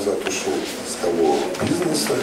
назад ушел с того бизнеса,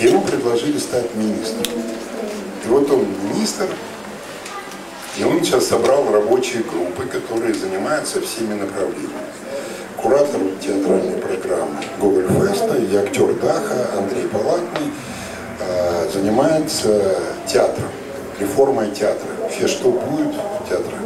ему предложили стать министром. И вот он министр, и он сейчас собрал рабочие группы, которые занимаются всеми направлениями. Куратор театральной программы Гоголь Феста и актер Даха Андрей Палатный э, занимается театром, реформой театра. Вообще, что будет в театре.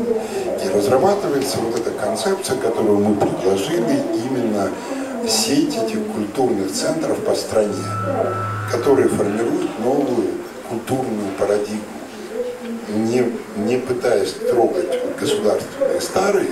И разрабатывается вот эта концепция, которую мы предложили, именно сеть этих культурных центров по стране, которые формируют новую культурную парадигму не, не пытаясь трогать государственные старые,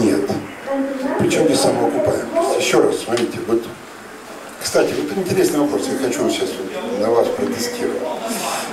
нет. Причем не самоокупаемость. Еще раз, смотрите, вот, кстати, вот интересный вопрос, я хочу сейчас вот на вас протестировать.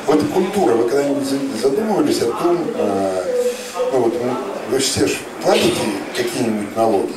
Вот культура, вы когда-нибудь задумывались о том, э, ну вот, вы все же платите какие-нибудь налоги?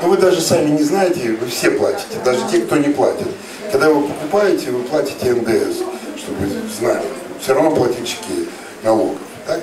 Но вы даже сами не знаете, вы все платите, даже те, кто не платит. Когда вы покупаете, вы платите НДС чтобы знали, все равно плательщики налогов, так?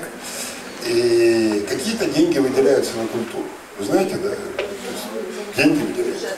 И какие-то деньги выделяются на культуру. Вы знаете, да? Деньги выделяются.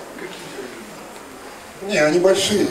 Не, они большие.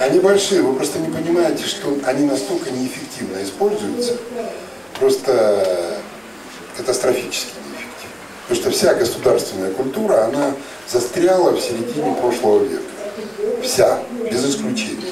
Они большие, вы просто не понимаете, что они настолько неэффективно используются, просто катастрофически вся государственная культура, она застряла в середине прошлого века. Вся, без исключения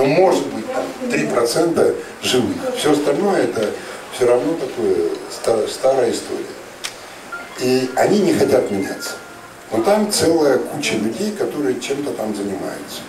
но может быть там 3% живых. Все остальное это все равно такое стар, старая история. И они не хотят меняться. Но там целая куча людей, которые чем-то там занимаются.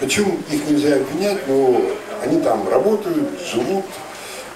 Причем их нельзя обвинять, но они там работают, живут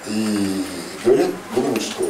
и говорят, думают, что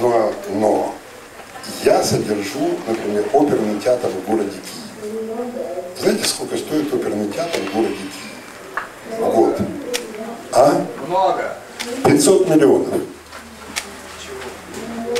но, но я содержу, например, оперный театр в городе Киев. Знаете, сколько стоит оперный театр в городе Киев? год. А? Много. 500 миллионов.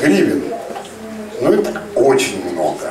Гривен. Ну это очень много.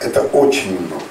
Это очень много.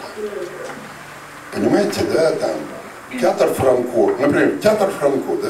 Понимаете, да, там, театр Франко, например, театр Франко, да,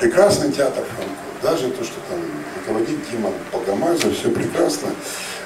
прекрасный театр Франко, даже то, что там руководит Дима Погомазов, все прекрасно,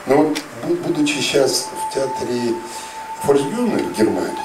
но вот будучи сейчас в театре Форсбюрна в Германии,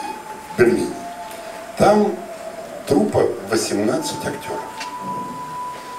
в Берлине, там трупа 18 актеров.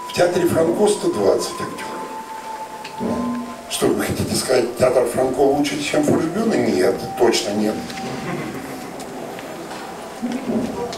В театре Франко 120 актеров. Что вы хотите сказать, театр Франко лучше, чем Фурсбюна? Нет, точно нет.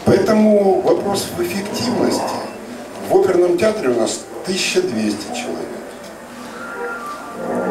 Поэтому вопрос в эффективности. Оперном театре у нас 1200 человек.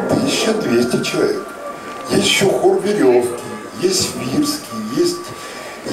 1200 человек. Есть еще хор веревки, есть Вирский, есть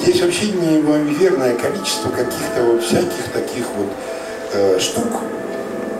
есть вообще неимоверное количество каких-то вот всяких таких вот э, штук,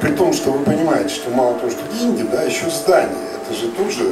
при том, что вы понимаете, что мало того, что деньги, да, еще здание. Это же тоже,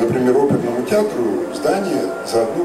например, оперному театру здание за одну